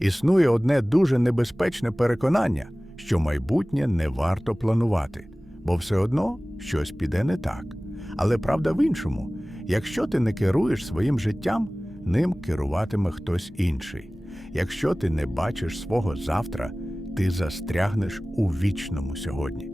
Існує одне дуже небезпечне переконання, що майбутнє не варто планувати, бо все одно щось піде не так. Але правда в іншому: якщо ти не керуєш своїм життям, ним керуватиме хтось інший. Якщо ти не бачиш свого завтра, ти застрягнеш у вічному сьогодні.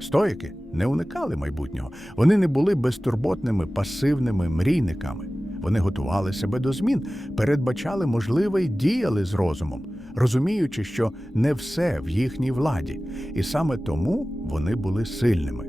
Стоїки не уникали майбутнього. Вони не були безтурботними пасивними мрійниками. Вони готували себе до змін, передбачали можливе й діяли з розумом, розуміючи, що не все в їхній владі, і саме тому вони були сильними.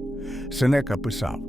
Сенека писав: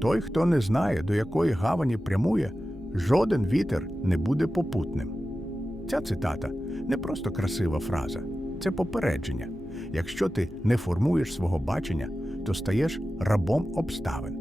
той, хто не знає, до якої гавані прямує, жоден вітер не буде попутним. Ця цитата не просто красива фраза, це попередження. Якщо ти не формуєш свого бачення, то стаєш рабом обставин.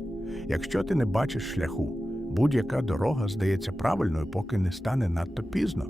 Якщо ти не бачиш шляху, будь-яка дорога здається правильною, поки не стане надто пізно.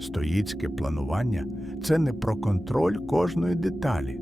Стоїцьке планування це не про контроль кожної деталі,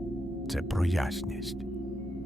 це про ясність,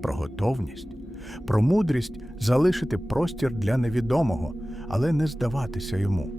про готовність, про мудрість залишити простір для невідомого, але не здаватися йому.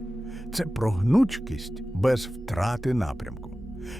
Це про гнучкість без втрати напрямку.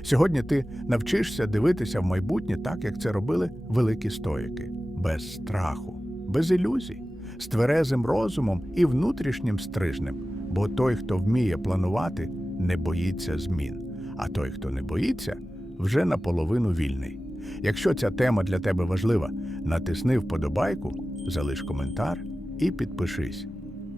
Сьогодні ти навчишся дивитися в майбутнє так, як це робили великі стоїки, без страху, без ілюзій, з тверезим розумом і внутрішнім стрижнем. Бо той, хто вміє планувати, не боїться змін, а той, хто не боїться, вже наполовину вільний. Якщо ця тема для тебе важлива, натисни вподобайку, залиш коментар і підпишись.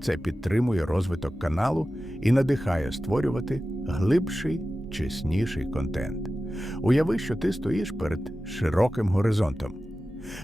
Це підтримує розвиток каналу і надихає створювати глибший, чесніший контент. Уяви, що ти стоїш перед широким горизонтом.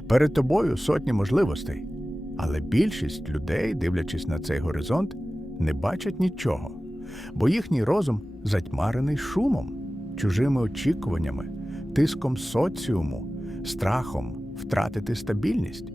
Перед тобою сотні можливостей, але більшість людей, дивлячись на цей горизонт, не бачать нічого, бо їхній розум затьмарений шумом, чужими очікуваннями, тиском соціуму, страхом втратити стабільність.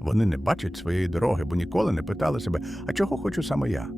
Вони не бачать своєї дороги, бо ніколи не питали себе, а чого хочу саме я.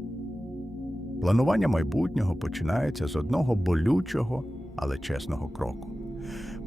Планування майбутнього починається з одного болючого, але чесного кроку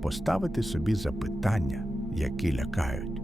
поставити собі запитання, які лякають,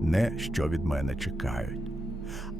не що від мене чекають,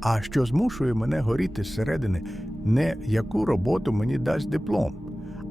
а що змушує мене горіти зсередини, не яку роботу мені дасть диплом,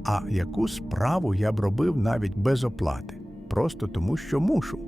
а яку справу я б робив навіть без оплати, просто тому, що мушу.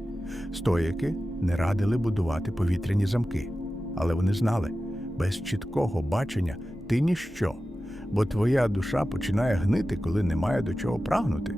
Стоїки не радили будувати повітряні замки, але вони знали, без чіткого бачення ти ніщо, бо твоя душа починає гнити, коли немає до чого прагнути.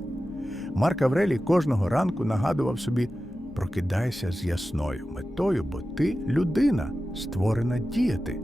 Марк Аврелій кожного ранку нагадував собі: прокидайся з ясною метою, бо ти людина, створена діяти.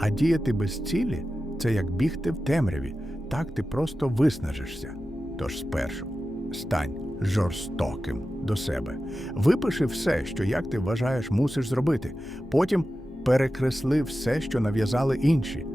А діяти без цілі це як бігти в темряві, так ти просто виснажишся. Тож спершу стань жорстоким до себе. Випиши все, що як ти вважаєш, мусиш зробити. Потім перекресли все, що нав'язали інші,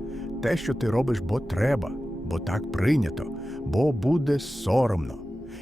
те, що ти робиш, бо треба, бо так прийнято, бо буде соромно.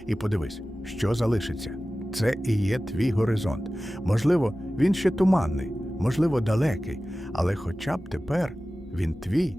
І подивись, що залишиться. Це і є твій горизонт. Можливо, він ще туманний, можливо, далекий, але хоча б тепер він твій.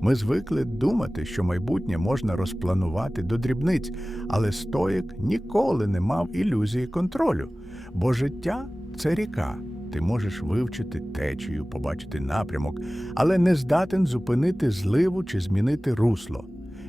Ми звикли думати, що майбутнє можна розпланувати до дрібниць, але стоїк ніколи не мав ілюзії контролю, бо життя це ріка. Ти можеш вивчити течію, побачити напрямок, але не здатен зупинити зливу чи змінити русло.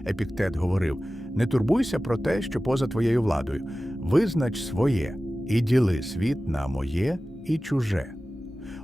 Епіктет говорив: не турбуйся про те, що поза твоєю владою, визнач своє і діли світ на моє і чуже.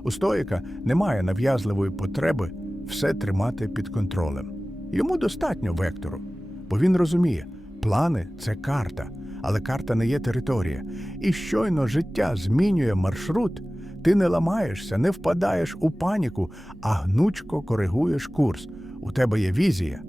У стоїка немає нав'язливої потреби все тримати під контролем. Йому достатньо вектору, бо він розуміє, плани це карта, але карта не є територія. І щойно життя змінює маршрут, ти не ламаєшся, не впадаєш у паніку, а гнучко коригуєш курс. У тебе є візія,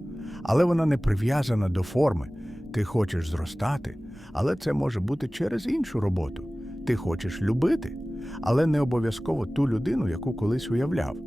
але вона не прив'язана до форми. Ти хочеш зростати, але це може бути через іншу роботу. Ти хочеш любити, але не обов'язково ту людину, яку колись уявляв.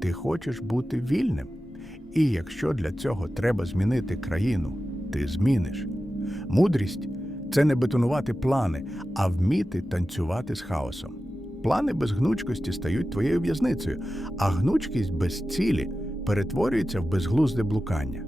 Ти хочеш бути вільним. І якщо для цього треба змінити країну, ти зміниш. Мудрість це не бетонувати плани, а вміти танцювати з хаосом. Плани без гнучкості стають твоєю в'язницею, а гнучкість без цілі перетворюється в безглузде блукання.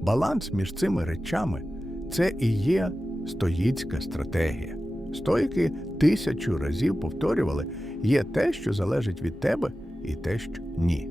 Баланс між цими речами це і є стоїцька стратегія. Стоїки тисячу разів повторювали, є те, що залежить від тебе, і те, що ні.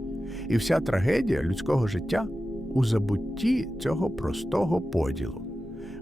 І вся трагедія людського життя у забутті цього простого поділу.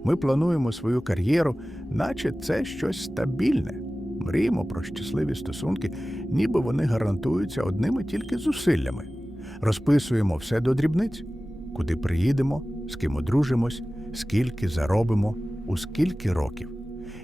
Ми плануємо свою кар'єру, наче це щось стабільне. Мріємо про щасливі стосунки, ніби вони гарантуються одними тільки зусиллями. Розписуємо все до дрібниць, куди приїдемо, з ким одружимось, скільки заробимо, у скільки років.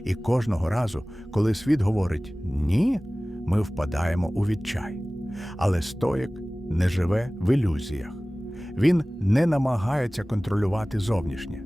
І кожного разу, коли світ говорить ні, ми впадаємо у відчай. Але стоїк не живе в ілюзіях. Він не намагається контролювати зовнішнє.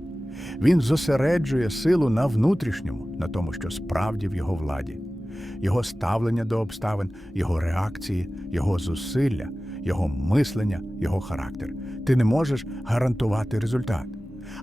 Він зосереджує силу на внутрішньому, на тому, що справді в його владі. Його ставлення до обставин, його реакції, його зусилля, його мислення, його характер. Ти не можеш гарантувати результат,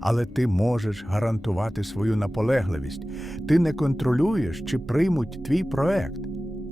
але ти можеш гарантувати свою наполегливість. Ти не контролюєш, чи приймуть твій проект,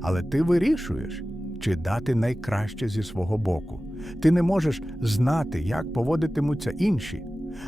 але ти вирішуєш, чи дати найкраще зі свого боку. Ти не можеш знати, як поводитимуться інші,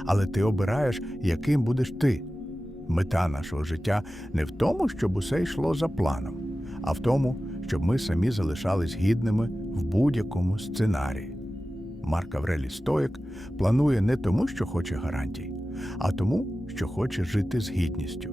але ти обираєш, яким будеш ти. Мета нашого життя не в тому, щоб усе йшло за планом, а в тому, щоб ми самі залишались гідними в будь-якому сценарії. Марк Аврелій Стоїк планує не тому, що хоче гарантій, а тому, що хоче жити з гідністю.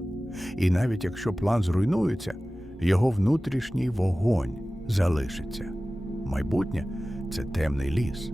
І навіть якщо план зруйнується, його внутрішній вогонь залишиться. Майбутнє це темний ліс.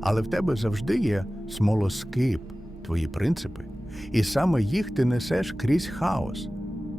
Але в тебе завжди є смолоскип, твої принципи, і саме їх ти несеш крізь хаос,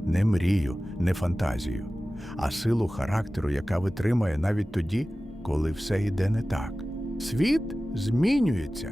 не мрію, не фантазію, а силу характеру, яка витримає навіть тоді, коли все йде не так. Світ змінюється,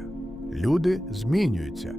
люди змінюються,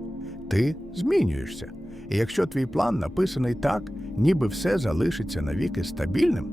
ти змінюєшся. І якщо твій план написаний так, ніби все залишиться навіки стабільним,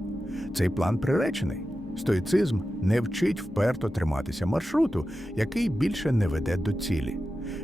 цей план приречений. Стоїцизм не вчить вперто триматися маршруту, який більше не веде до цілі.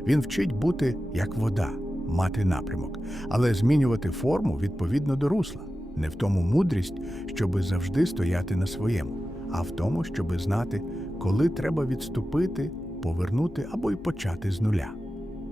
Він вчить бути як вода, мати напрямок, але змінювати форму відповідно до русла. Не в тому мудрість, щоби завжди стояти на своєму, а в тому, щоби знати, коли треба відступити, повернути або й почати з нуля.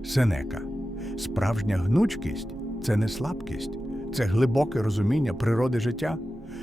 Сенека. Справжня гнучкість це не слабкість, це глибоке розуміння природи життя.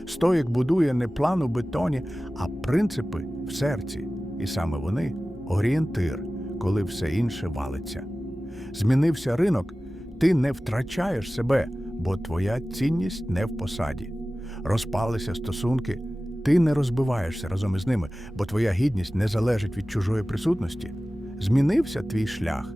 Стоїк будує не план у бетоні, а принципи в серці. І саме вони орієнтир, коли все інше валиться. Змінився ринок, ти не втрачаєш себе, бо твоя цінність не в посаді. Розпалися стосунки, ти не розбиваєшся разом із ними, бо твоя гідність не залежить від чужої присутності. Змінився твій шлях,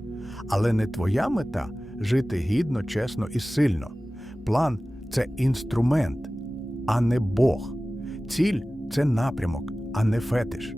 але не твоя мета жити гідно, чесно і сильно. План це інструмент, а не Бог. Ціль це напрямок, а не фетиш.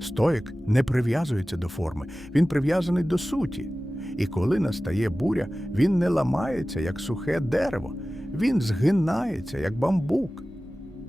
Стоїк не прив'язується до форми, він прив'язаний до суті. І коли настає буря, він не ламається, як сухе дерево, він згинається, як бамбук.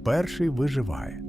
Перший виживає.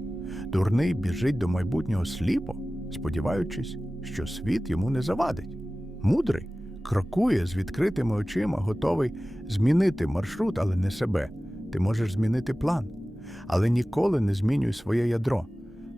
Дурний біжить до майбутнього сліпо, сподіваючись, що світ йому не завадить. Мудрий крокує з відкритими очима, готовий змінити маршрут, але не себе. Ти можеш змінити план, але ніколи не змінюй своє ядро.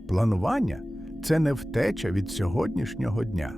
Планування це не втеча від сьогоднішнього дня.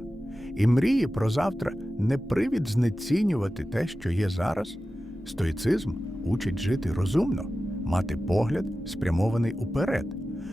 І мрії про завтра не привід знецінювати те, що є зараз. Стоїцизм учить жити розумно, мати погляд, спрямований уперед,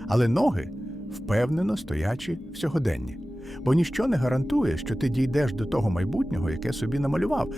але ноги впевнено стоячі в сьогоденні. Бо ніщо не гарантує, що ти дійдеш до того майбутнього, яке собі намалював,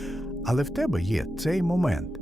але в тебе є цей момент,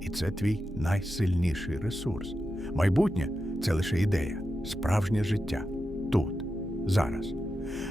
і це твій найсильніший ресурс. Майбутнє це лише ідея, справжнє життя тут, зараз.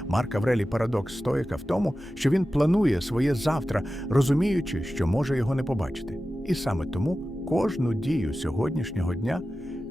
Марк Аврелій парадокс стоїка в тому, що він планує своє завтра, розуміючи, що може його не побачити. І саме тому кожну дію сьогоднішнього дня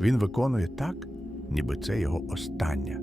він виконує так, ніби це його остання.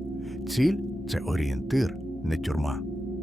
Ціль це орієнтир, не тюрма.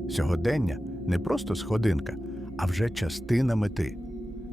Сьогодення не просто сходинка, а вже частина мети.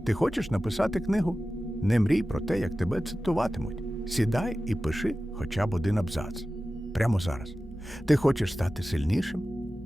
Ти хочеш написати книгу? Не мрій про те, як тебе цитуватимуть. Сідай і пиши хоча б один абзац. Прямо зараз. Ти хочеш стати сильнішим?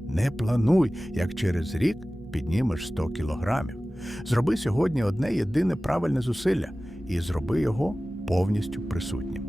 Не плануй, як через рік піднімеш 100 кілограмів. Зроби сьогодні одне єдине правильне зусилля і зроби його повністю присутнім.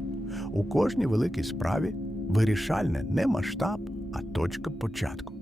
У кожній великій справі вирішальне не масштаб, а точка початку.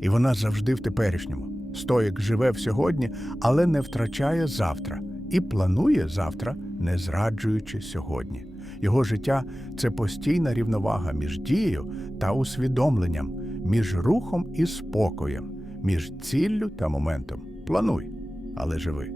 І вона завжди в теперішньому. Стоїк живе в сьогодні, але не втрачає завтра і планує завтра, не зраджуючи сьогодні. Його життя це постійна рівновага між дією та усвідомленням, між рухом і спокоєм, між ціллю та моментом. Плануй, але живи.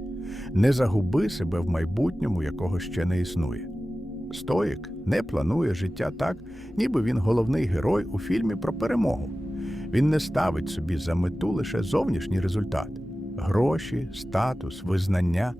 Не загуби себе в майбутньому, якого ще не існує. Стоїк не планує життя так, ніби він головний герой у фільмі про перемогу. Він не ставить собі за мету лише зовнішній результат гроші, статус, визнання.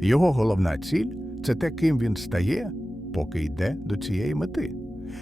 Його головна ціль це те, ким він стає, поки йде до цієї мети.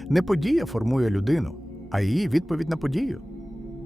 Не подія формує людину, а її відповідь на подію.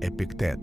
Епіктет.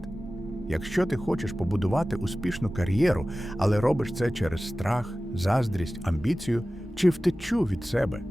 Якщо ти хочеш побудувати успішну кар'єру, але робиш це через страх, заздрість, амбіцію чи втечу від себе,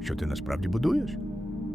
що ти насправді будуєш?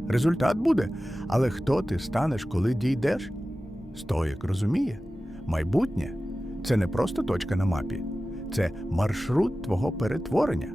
Результат буде, але хто ти станеш, коли дійдеш? Стоїк розуміє, майбутнє це не просто точка на мапі, це маршрут твого перетворення,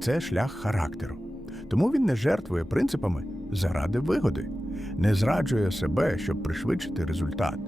це шлях характеру. Тому він не жертвує принципами заради вигоди, не зраджує себе, щоб пришвидшити результат.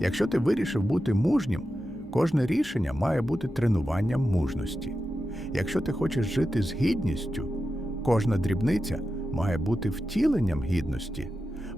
Якщо ти вирішив бути мужнім, кожне рішення має бути тренуванням мужності. Якщо ти хочеш жити з гідністю, кожна дрібниця має бути втіленням гідності,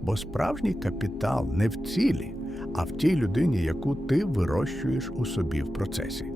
бо справжній капітал не в цілі, а в тій людині, яку ти вирощуєш у собі в процесі.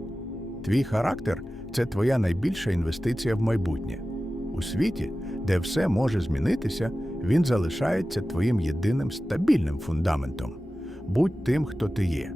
Твій характер це твоя найбільша інвестиція в майбутнє. У світі, де все може змінитися, він залишається твоїм єдиним стабільним фундаментом. Будь тим, хто ти є.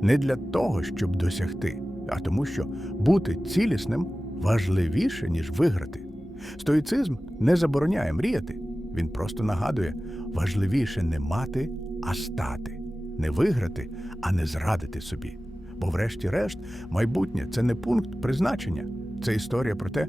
Не для того, щоб досягти, а тому, що бути цілісним важливіше, ніж виграти. Стоїцизм не забороняє мріяти. Він просто нагадує, важливіше не мати, а стати, не виграти, а не зрадити собі. Бо, врешті-решт, майбутнє це не пункт призначення, це історія про те,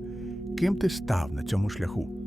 ким ти став на цьому шляху.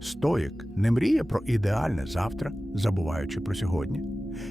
Стоїк не мріє про ідеальне завтра, забуваючи про сьогодні.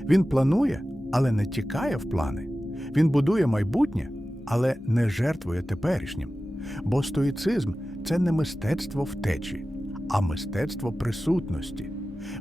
Він планує, але не тікає в плани. Він будує майбутнє, але не жертвує теперішнім. Бо стоїцизм це не мистецтво втечі, а мистецтво присутності.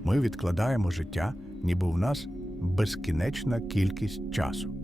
Ми відкладаємо життя, ніби в нас безкінечна кількість часу.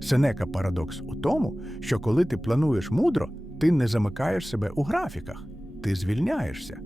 Сенека парадокс у тому, що коли ти плануєш мудро, ти не замикаєш себе у графіках, ти звільняєшся.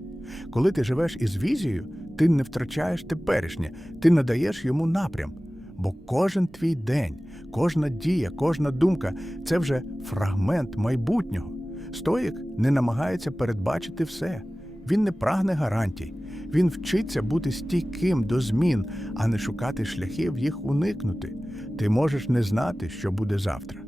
Коли ти живеш із візією, ти не втрачаєш теперішнє, ти надаєш йому напрям. Бо кожен твій день, кожна дія, кожна думка це вже фрагмент майбутнього. Стоїк не намагається передбачити все. Він не прагне гарантій. Він вчиться бути стійким до змін, а не шукати шляхів їх уникнути. Ти можеш не знати, що буде завтра.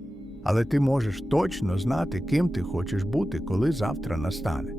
Але ти можеш точно знати, ким ти хочеш бути, коли завтра настане.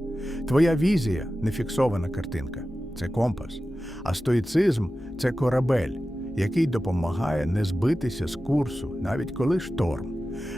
Твоя візія не фіксована картинка, це компас. А стоїцизм це корабель, який допомагає не збитися з курсу, навіть коли шторм.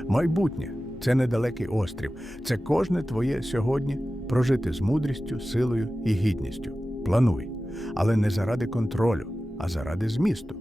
Майбутнє це недалекий острів, це кожне твоє сьогодні прожити з мудрістю, силою і гідністю. Плануй, але не заради контролю, а заради змісту.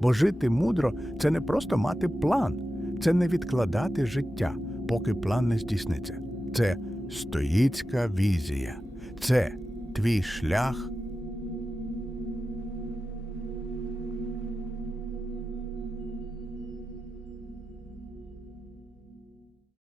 Бо жити мудро це не просто мати план, це не відкладати життя, поки план не здійсниться. Це стоїцька візія, це твій шлях